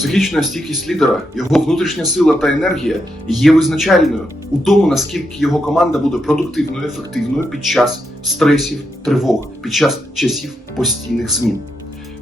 Психічна стійкість лідера, його внутрішня сила та енергія є визначальною у тому, наскільки його команда буде продуктивною, ефективною під час стресів, тривог, під час часів постійних змін.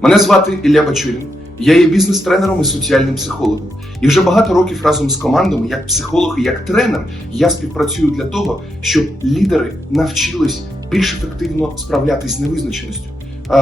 Мене звати Ілля Бачурін. Я є бізнес-тренером і соціальним психологом. І вже багато років разом з командами, як психолог і як тренер, я співпрацюю для того, щоб лідери навчились більш ефективно справлятись з невизначеністю,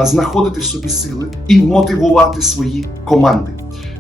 знаходити в собі сили і мотивувати свої команди.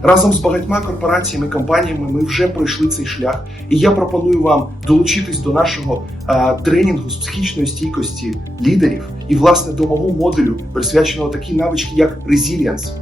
Разом з багатьма корпораціями, компаніями ми вже пройшли цей шлях, і я пропоную вам долучитись до нашого а, тренінгу з психічної стійкості лідерів і, власне, до мого модулю, присвяченого такій навички, як резілієнс,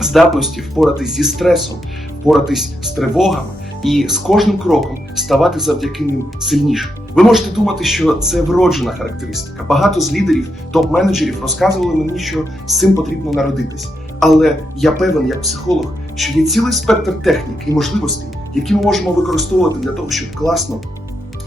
здатності впоратись зі стресом, впоратись з тривогами і з кожним кроком ставати завдяки ним сильнішим. Ви можете думати, що це вроджена характеристика. Багато з лідерів, топ-менеджерів розказували мені, що з цим потрібно народитись. Але я певен, як психолог, що є цілий спектр технік і можливостей, які ми можемо використовувати для того, щоб класно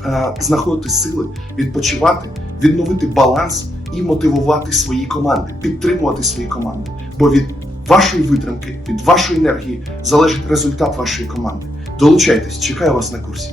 е, знаходити сили, відпочивати, відновити баланс і мотивувати свої команди, підтримувати свої команди. Бо від вашої витримки, від вашої енергії залежить результат вашої команди. Долучайтесь, чекаю вас на курсі.